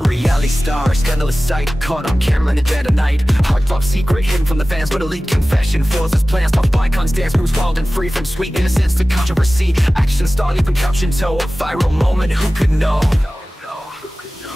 Reality star, scandalous sight Caught on camera in the dead of night. Heartthrob secret hidden from the fans But a leaked confession foils his plans Top icons dance moves wild and free From sweet innocence. To controversy Action star couch in tow A viral moment, who could know?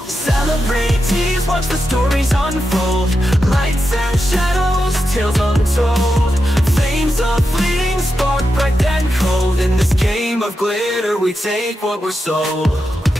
Celebrate tease, watch the stories unfold. Lights and shadows, tales untold. Flames of fleeting spark, bright In this game of glitter, we take what we're sold.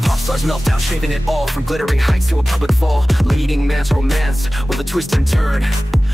Pop stars melt down, shaving it all From glittering heights to a public fall. Leading man's romance with a twist and turn.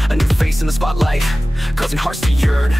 A new face in the spotlight, causing hearts to yearn.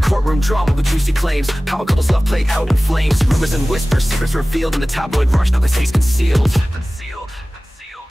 Courtroom drama with juicy claims. Power couples love played out in flames. Rumors and whispers, secrets revealed In the tabloid rush, now they taste concealed. Concealed, concealed.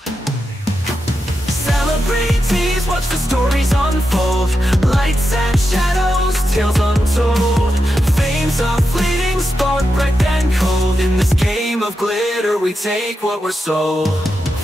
Tease, watch the stories unfold. Lights and of glitter, we take what we're sold.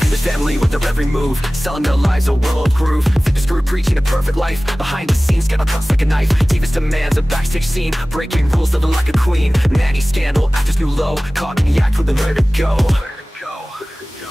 This family with their every move Selling their lives a world groove. Fitness guru preaching a perfect life. Behind the scenes, scandal cuts like a knife. Divas demands a backstage scene. Breaking rules, living like a queen. Nanny scandal, actors new low. Caught in the act with nowhere to go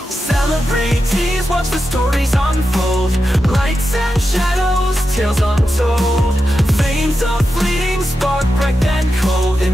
Celebrate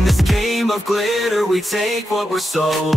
In this game of glitter, we take what we're sold.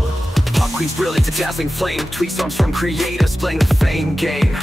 Pop queens brilliant to dazzling flame Tweet storms from creators playing the fame game.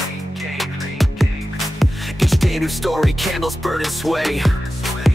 Each day new story, candles burn and sway.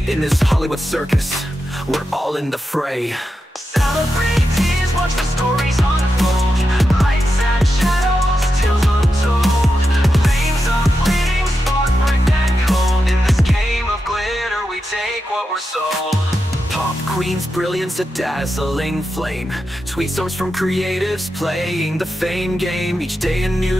In this Hollywood circus, we're all in the fray. Celebri-tease, watch the stories unfold. Lights and shadows, tales untold. Flames of fleeting spark, bright and cold In this game of glitter, we take what we're sold Pop queen's brilliance, a dazzling flame. Tweet storms from creatives playing the fame game. Each day a new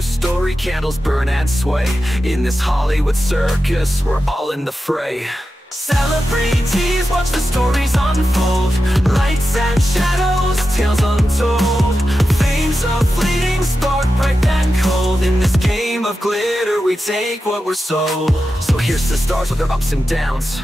story, candles burn and sway. In this Hollywood circus, we're all in the fray. Celebri-tease, watch the stories unfold. Lights and shadows, tales untold. Fame's a fleeting spark, bright and cold. In this game of glitter, we take what we're sold. So here's the stars with their ups and downs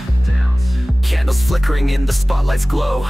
Candles flickering in the spotlight's glow.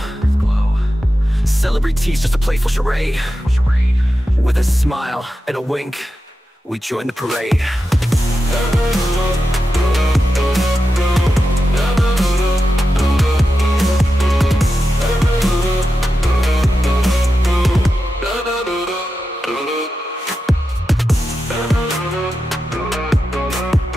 Celebri-tease, just a playful charade. With a smile and a wink, we join the parade